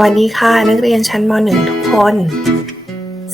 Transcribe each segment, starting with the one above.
วัสดีค่ะ นักเรียนชั้นม .1 ทุกคน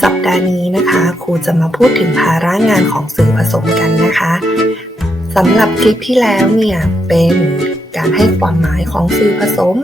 สัปดาห์นี้นะคะครูจะมาพูดถึงภาระงานของสื่อผสมกันนะคะสำหรับคลิปที่แล้วเนี่ยเป็นการให้ความหมายของสื่อผสม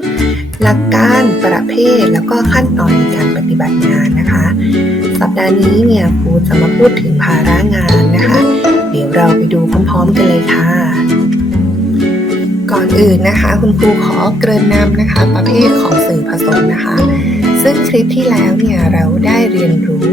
หลักการประเภทแล้วก็ขั้นตอนในการปฏิบัติงานนะคะ สัปดาห์นี้เนี่ยครูจะมาพูดถึงภาระงานนะคะ เดี๋ยวเราไปดูพร้อมๆกันเลยค่ะ อนอื่นนะคะ คุณครูขอเกริ่นนำนะคะ ประเภทของสื่อผสมนะคะ ซึ่งคลิปที่แล้วเนี่ยเราได้เรียนรู้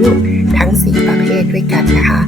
ทั้ง 4 ประเภทด้วยกันนะคะ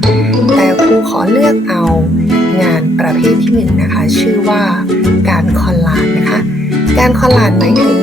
แต่ครูขอเลือกเอางานประเภทที่1นงนะคะ ชื่อว่าการคอลลาดนะคะ การคอลลาดหมายถึง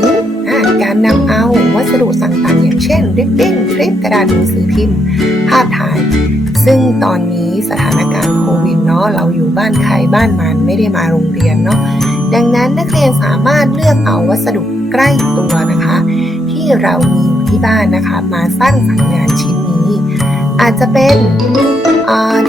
การนำเอาวัสดุต่างๆ อย่างเช่นริบบิ้นคลิปกระดาษหนังสือพิมพ์ภาพถ่าย ซึ่งตอนนี้สถานการณ์โควิดเนาะเราอยู่บ้านใครบ้านมันไม่ได้มาโรงเรียนเนาะ ดังนั้นนักเรียนสามารถเลือกเอาวัสดุใกล้ตัวนะคะ ที่เรามีอยู่ที่บ้านนะคะ มาสร้างสรรค์งานชิ้นนี้ อาจจะเป็น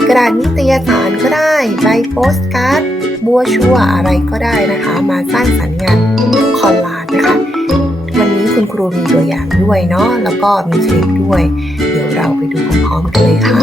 กระดาษนิตยสารก็ได้ใบโปสการ์ดบัวชัวอะไรก็ได้นะคะ มาสร้างสรรค์งานคอลลาจนะคะ วันนี้คุณครูมีตัวอย่างด้วยเนาะแล้วก็มีคลิปด้วย เดี๋ยวเราไปดูพร้อมๆกันเลยค่ะ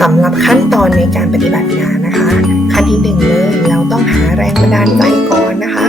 สำหรับขั้นตอนในการปฏิบัติงานนะคะ ขั้นที่หนึ่งเลย ต้องหาแรงบันดาลใจก่อนนะคะ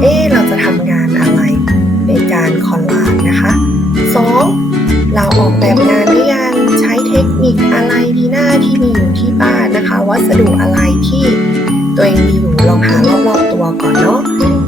เอ๊เราจะทำงานอะไรในการคอลลาจนะคะสองเราออกแบบงานหรือยังใช้เทคนิคอะไรดีหน้าที่มีอยู่ที่บ้านนะคะ วัสดุอะไรที่ตัวเองมีอยู่ลองหารอบๆตัวก่อนเนาะ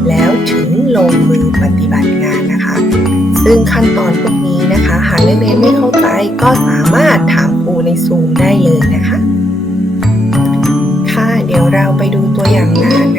แล้วถึงลงมือปฏิบัติงานนะคะ ซึ่งขั้นตอนพวกนี้นะคะ หากนักเรียนไม่เข้าใจก็สามารถถามครูในซูมได้เลยนะคะ ดูตัวอย่างงาน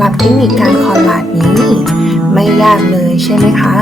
หรับเทคนิคการคอลลาจนี้ ไม่ยากเลยใช่ไหมคะ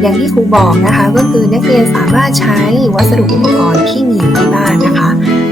อย่างที่ครูบอกนะคะก็คือนักเรียนสามารถใช้วัสดุอุปกรณ์ที่มีที่บ้านนะคะ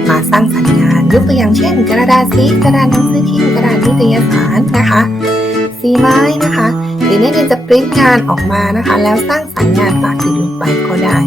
มาสร้างสรรค์งานยกตัวอย่างเช่น กระดาษสีกระดาษหนังสือพิมพ์กระดาษนิตยสารนะคะสีไม้นะคะหรือนักเรียนจะปริ้นงานออกมานะคะ แล้วสร้างสรรค์งานปากติดลงไปก็ได้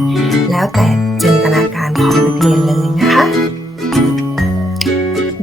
แล้วแต่จินตนาการของนักเรียนเลยนะคะ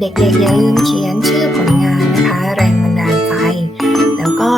เด็กๆอย่าลืมเขียนชื่อผล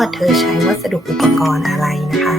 วก็เธอใช้วัสดุอุปกรณ์อะไรนะคะ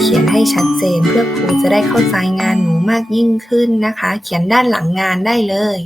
เขียนให้ชัดเจนเพื่อครูจะได้เข้าใจงานหนูมากยิ่งขึ้นนะคะ เขียนด้านหลังงานได้เลย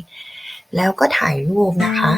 แล้วก็ถ่ายรูปนะคะ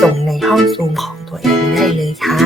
ส่งในห้องซูมของตัวเองได้เลยค่ะ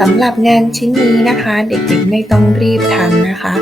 สำหรับงานชิ้นนี้นะคะ เด็กๆไม่ต้องรีบทำนะคะ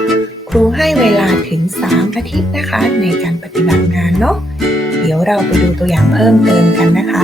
ครูให้เวลาถึง 3 อาทิตย์นะคะ ในการปฏิบัติงานเนาะ เดี๋ยวเราไปดูตัวอย่างเพิ่มเติมกันนะคะ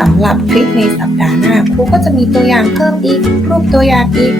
สำหรับคลิปในสัปดาห์หน้าครูก็จะมีตัวอย่างเพิ่มอีกรูปตัวอย่างอีก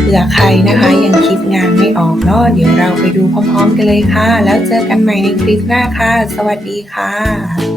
เผื่อใครนะคะยังคิดงานไม่ออกเนาะเดี๋ยวเราไปดูพร้อมๆกันเลยค่ะ แล้วเจอกันใหม่ในคลิปหน้าค่ะ สวัสดีค่ะ